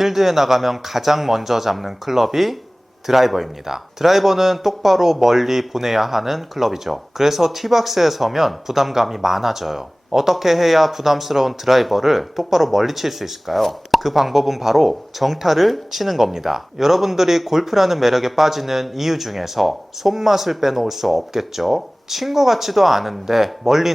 필드에 나가면 가장 먼저 잡는 클럽이 드라이버입니다. 드라이버는 똑바로 멀리 보내야 하는 클럽이죠. 그래서 티박스에 서면 부담감이 많아져요. 어떻게 해야 부담스러운 드라이버를 똑바로 멀리 칠 수 있을까요? 그 방법은 바로 정타를 치는 겁니다. 여러분들이 골프라는 매력에 빠지는 이유 중에서 손맛을 빼놓을 수 없겠죠. 친 것 같지도 않은데 멀리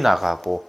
나가고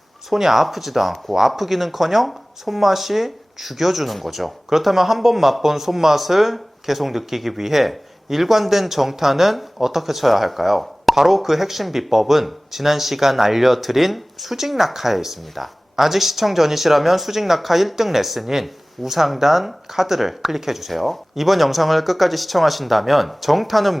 손이 아프지도 않고 아프기는 커녕 손맛이 죽여주는 거죠. 그렇다면 한 번 맛본 손맛을 계속 느끼기 위해 일관된 정타는 어떻게 쳐야 할까요? 바로 그 핵심 비법은 지난 시간 알려드린 수직 낙하에 있습니다. 아직 시청 전이시라면 수직 낙하 1등 레슨인 우상단 카드를 클릭해 주세요. 이번 영상을 끝까지 시청하신다면 정타는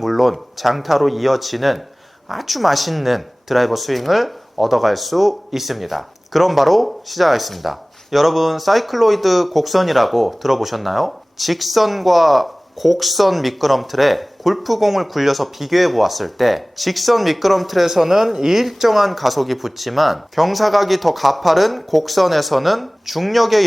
물론 장타로 이어지는 아주 맛있는 드라이버 스윙을 얻어갈 수 있습니다. 그럼 바로 시작하겠습니다. 여러분 사이클로이드 곡선이라고 들어보셨나요? 직선과 곡선 미끄럼틀에 골프공을 굴려서 비교해 보았을 때 직선 미끄럼틀에서는 일정한 가속이 붙지만 경사각이 더 가파른 곡선에서는 중력의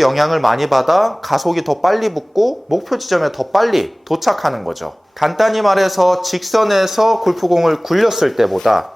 영향을 많이 받아 가속이 더 빨리 붙고 목표 지점에 더 빨리 도착하는 거죠. 간단히 말해서 직선에서 골프공을 굴렸을 때보다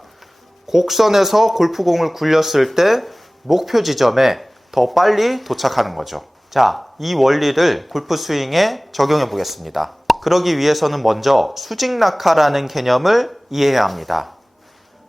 곡선에서 골프공을 굴렸을 때 목표 지점에 더 빨리 도착하는 거죠. 자, 이 원리를 골프 스윙에 적용해 보겠습니다. 그러기 위해서는 먼저 수직 낙하라는 개념을 이해해야 합니다.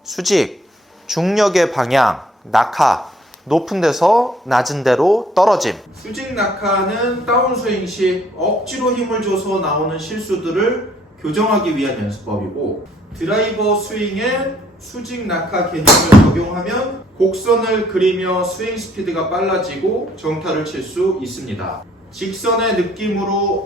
수직, 중력의 방향, 낙하, 높은 데서 낮은 데로 떨어짐. 수직 낙하는 다운스윙 시 억지로 힘을 줘서 나오는 실수들을 교정하기 위한 연습법이고 드라이버 스윙에 수직 낙하 개념을 적용하면 곡선을 그리며 스윙 스피드가 빨라지고 정타를 칠 수 있습니다. 직선의 느낌으로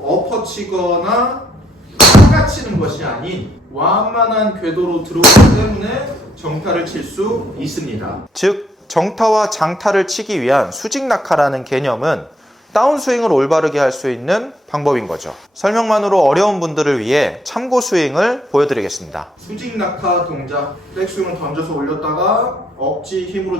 엎어치거나 깎아치는 것이 아닌 완만한 궤도로 들어오기 때문에 정타를 칠 수 있습니다. 즉 정타와 장타를 치기 위한 수직 낙하라는 개념은 다운스윙을 올바르게 할 수 있는 방법인 거죠. 설명만으로 어려운 분들을 위해 참고 스윙을 보여드리겠습니다. 수직 낙하 동작, 백스윙을 던져서 올렸다가 억지 힘으로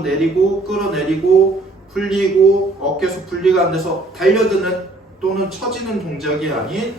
내리고 끌어내리고 풀리고 어깨에서 분리가 안 돼서 달려드는 또는 처지는 동작이 아닌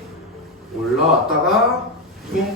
올라왔다가 퉁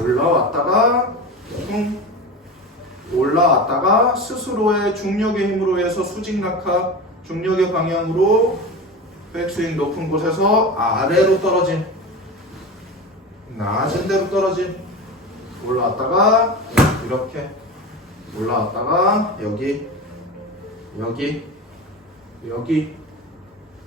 올라왔다가 퉁 올라왔다가 스스로의 중력의 힘으로 해서 수직 낙하 중력의 방향으로 백스윙 높은 곳에서 아래로 떨어진 낮은 데로 떨어진 올라왔다가 이렇게. 올라왔다가 여기. 여기. 여기.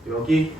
여기.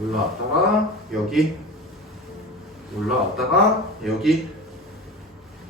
올라왔다가 여기. 올라왔다가 여기.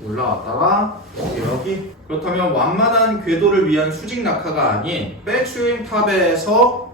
올라왔다가 여기. 그렇다면 완만한 궤도를 위한 수직 낙하가 아닌 백스윙 탑에서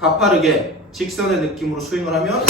가파르게 직선의 느낌으로 스윙을 하면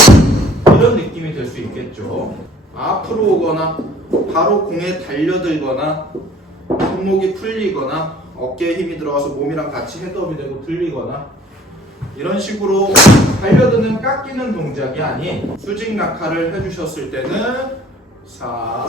이런 느낌이 될 수 있겠죠. 앞으로 오거나 바로 공에 달려들거나 손목이 풀리거나 어깨에 힘이 들어가서 몸이랑 같이 헤드업이 되고 들리거나 이런 식으로 달려드는 깎이는 동작이 아닌 수직 낙하를 해주셨을 때는 사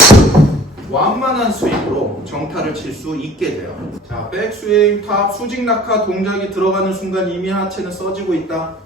완만한 스윙으로 정타를 칠 수 있게 돼요. 자, 백스윙, 탑, 수직 낙하 동작이 들어가는 순간 이미 하체는 써지고 있다.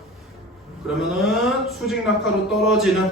그러면은 수직 낙하로 떨어지는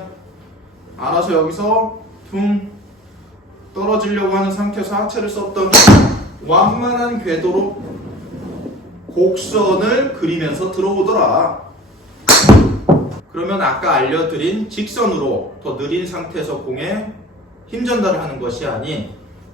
알아서 여기서 퉁 떨어지려고 하는 상태에서 하체를 썼던 완만한 궤도로 곡선을 그리면서 들어오더라. 그러면 아까 알려드린 직선으로 더 느린 상태에서 공에 힘 전달을 하는 것이 아닌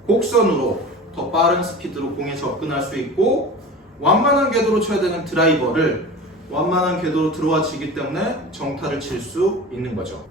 곡선으로 더 빠른 스피드로 공에 접근할 수 있고 완만한 궤도로 쳐야 되는 드라이버를 완만한 궤도로 들어와 치기 때문에 정타를 칠 수 있는 거죠.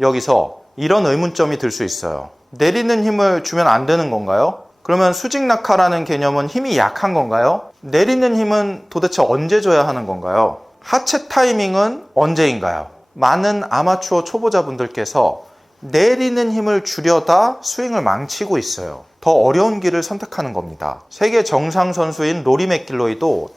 여기서 이런 의문점이 들 수 있어요. 내리는 힘을 주면 안 되는 건가요? 그러면 수직 낙하라는 개념은 힘이 약한 건가요? 내리는 힘은 도대체 언제 줘야 하는 건가요? 하체 타이밍은 언제인가요? 많은 아마추어 초보자분들께서 내리는 힘을 주려다 스윙을 망치고 있어요. 더 어려운 길을 선택하는 겁니다. 세계 정상 선수인 로리 맥길로이도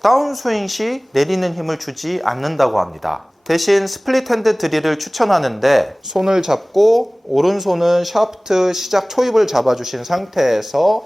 다운스윙 시 내리는 힘을 주지 않는다고 합니다. 대신 스플릿 핸드 드릴을 추천하는데 손을 잡고 오른손은 샤프트 시작 초입을 잡아주신 상태에서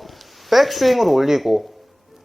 백스윙을 올리고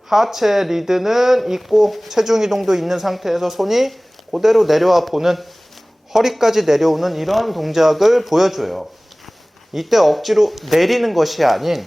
하체 리드는 있고 체중 이동도 있는 상태에서 손이 그대로 내려와 보는 허리까지 내려오는 이런 동작을 보여줘요. 이때 억지로 내리는 것이 아닌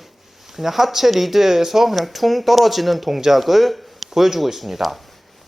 그냥 하체 리드에서 그냥 퉁 떨어지는 동작을 보여주고 있습니다.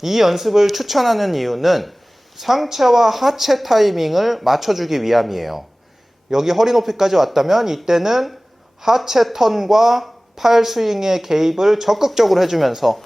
이 연습을 추천하는 이유는 상체와 하체 타이밍을 맞춰주기 위함이에요. 여기 허리 높이까지 왔다면 이때는 하체 턴과 팔 스윙의 개입을 적극적으로 해주면서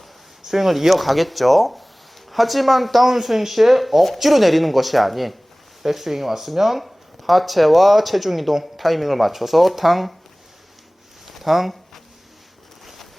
스윙을 이어가겠죠. 하지만 다운스윙 시에 억지로 내리는 것이 아닌 백스윙이 왔으면 하체와 체중 이동 타이밍을 맞춰서 탕, 탕,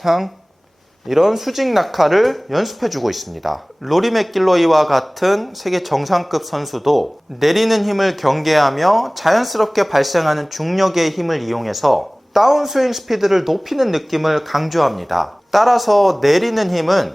탕 이런 수직 낙하를 연습해 주고 있습니다. 로리 맥길로이와 같은 세계 정상급 선수도 내리는 힘을 경계하며 자연스럽게 발생하는 중력의 힘을 이용해서 다운스윙 스피드를 높이는 느낌을 강조합니다. 따라서 내리는 힘은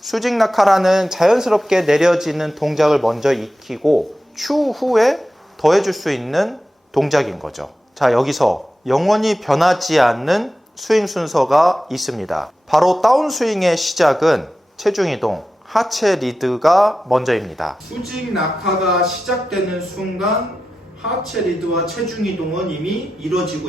수직 낙하라는 자연스럽게 내려지는 동작을 먼저 익히고 추후에 더해줄 수 있는 동작인 거죠. 자, 여기서 영원히 변하지 않는 스윙 순서가 있습니다. 바로 다운스윙의 시작은 체중 이동, 하체 리드가 먼저입니다. 수직 낙하가 시작되는 순간 하체 리드와 체중 이동은 이미 이루어지고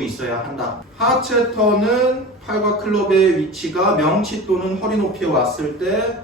있어야 한다. 하체 턴은 팔과 클럽의 위치가 명치 또는 허리 높이에 왔을 때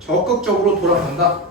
적극적으로 돌아간다.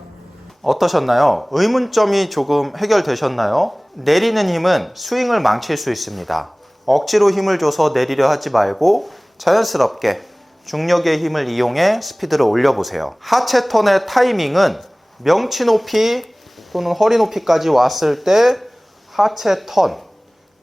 어떠셨나요? 의문점이 조금 해결되셨나요? 내리는 힘은 스윙을 망칠 수 있습니다. 억지로 힘을 줘서 내리려 하지 말고 자연스럽게 중력의 힘을 이용해 스피드를 올려보세요. 하체 턴의 타이밍은 명치 높이 또는 허리 높이까지 왔을 때 하체 턴.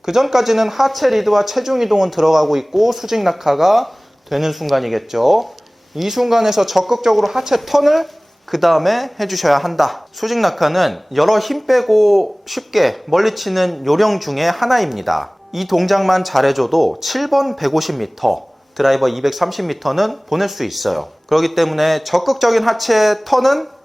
그 전까지는 하체 리드와 체중 이동은 들어가고 있고 수직 낙하가 되는 순간이겠죠. 이 순간에서 적극적으로 하체 턴을 그 다음에 해주셔야 한다. 수직 낙하는 여러 힘 빼고 쉽게 멀리 치는 요령 중에 하나입니다. 이 동작만 잘해줘도 7번 150m, 드라이버 230m는 보낼 수 있어요. 그렇기 때문에 적극적인 하체 턴은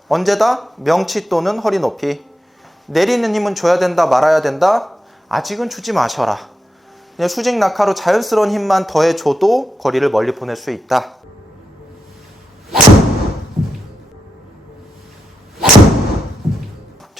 언제다? 명치 또는 허리 높이. 내리는 힘은 줘야 된다, 말아야 된다? 아직은 주지 마셔라. 그냥 수직 낙하로 자연스러운 힘만 더해줘도 거리를 멀리 보낼 수 있다.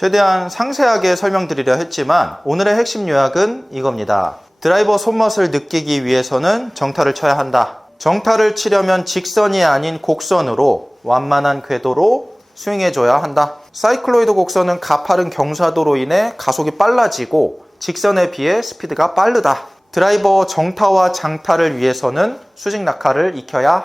최대한 상세하게 설명드리려 했지만 오늘의 핵심 요약은 이겁니다. 드라이버 손맛을 느끼기 위해서는 정타를 쳐야 한다. 정타를 치려면 직선이 아닌 곡선으로 완만한 궤도로 스윙해줘야 한다. 사이클로이드 곡선은 가파른 경사도로 인해 가속이 빨라지고 직선에 비해 스피드가 빠르다. 드라이버 정타와 장타를 위해서는 수직 낙하를 익혀야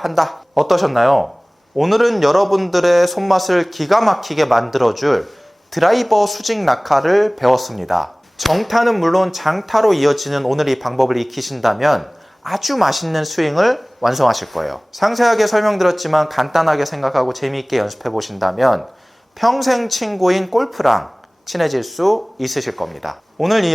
한다. 어떠셨나요? 오늘은 여러분들의 손맛을 기가 막히게 만들어줄 드라이버 수직 낙하를 배웠습니다. 정타는 물론 장타로 이어지는 오늘 이 방법을 익히신다면 아주 맛있는 스윙을 완성하실 거예요. 상세하게 설명드렸지만 간단하게 생각하고 재미있게 연습해 보신다면 평생 친구인 골프랑 친해질 수 있으실 겁니다. 오늘 이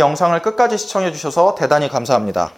영상을 끝까지 시청해 주셔서 대단히 감사합니다.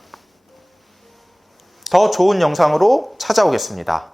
더 좋은 영상으로 찾아오겠습니다.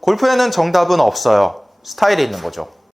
골프에는 정답은 없어요. 스타일이 있는 거죠.